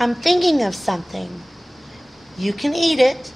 I'm thinking of something. You can eat it.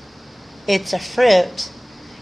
It's a fruit.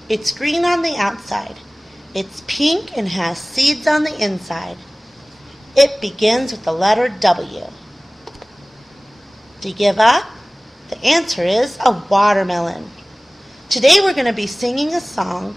It's green on the outside. It's pink and has seeds on the inside. It begins with the letter W. Do you give up? The answer is a watermelon. Today we're going to be singing a song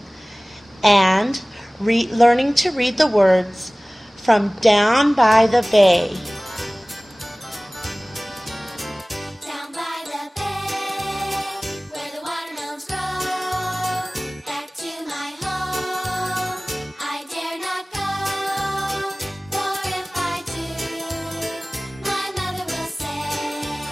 and re- learning to read the words from Down by the Bay.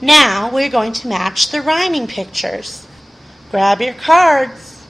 Now we're going to match the rhyming pictures. Grab your cards.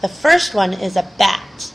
The first one is a bat.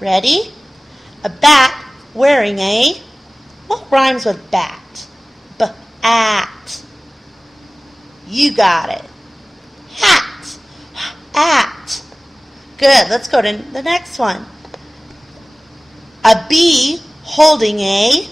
Ready? A bat wearing a. What rhymes with bat? B-at. You got it. Hat. At. Good. Let's go to the next one. A bee holding a.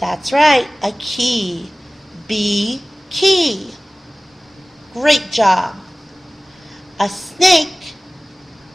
That's right, a key. Bee key. Great job. A snake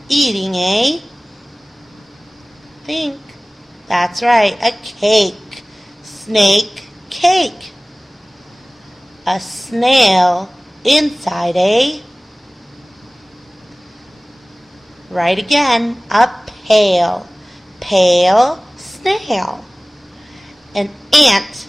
eating a think. That's right, a cake. Snake cake. A snail inside a Right again, a pail. Pale snail an ant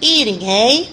eating a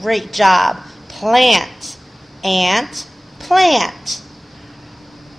great job. Plant ant plant.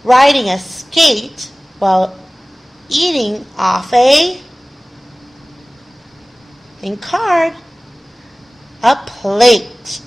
Riding a skate while eating off a think card. A plate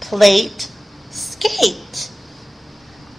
plate skate.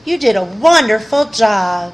You did a wonderful job